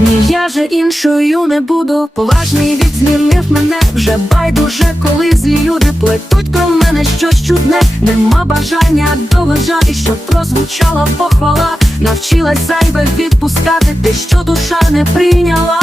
Ні, я же іншою не буду. Поважний вік змінив мене вже байдуже, коли злі люди плетуть про мене щось чудне. Нема бажання доважати, щоб прозвучала похвала. Навчилась зайве відпускати те, що душа не прийняла.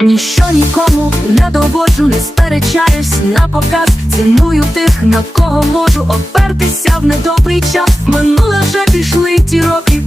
Ніщо нікому не доводжу, не сперечаюсь на показ. Ціную тих, на кого можу опертися в недобрий час. Минуле вже пішли ті роки.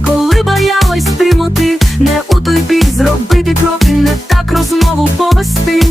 Не у той зробити кроки, не так розмову повести.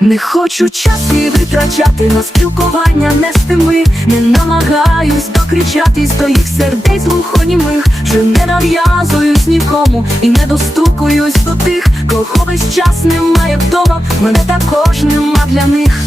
Не хочу час і витрачати на спілкування не з тими Не намагаюсь докричатись до їх сердець глухонімих. Вже не нав'язуюсь нікому і не достукуюсь до тих Кого весь час немає вдома, мене також нема для них.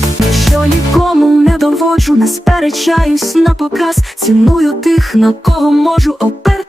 Що нікому не доводжу, не сперечаюсь на показ. Ціную тих, на кого можу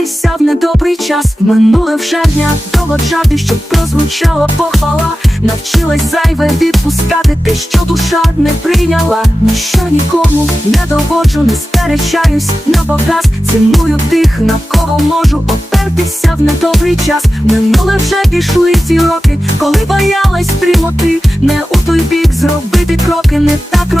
опертися в недобрий час минуле вже дня доводжати, щоб прозвучала похвала Навчилась зайве відпускати те, що душа не прийняла. Ніщо нікому не доводжу, не сперечаюсь на показ. Ціную тих, на кого можу опертися в недобрий час. Минуле вже пішли ті роки, коли боялась прямоти. Не у той бік зробити кроки, не так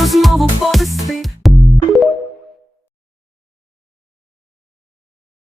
розмову повести.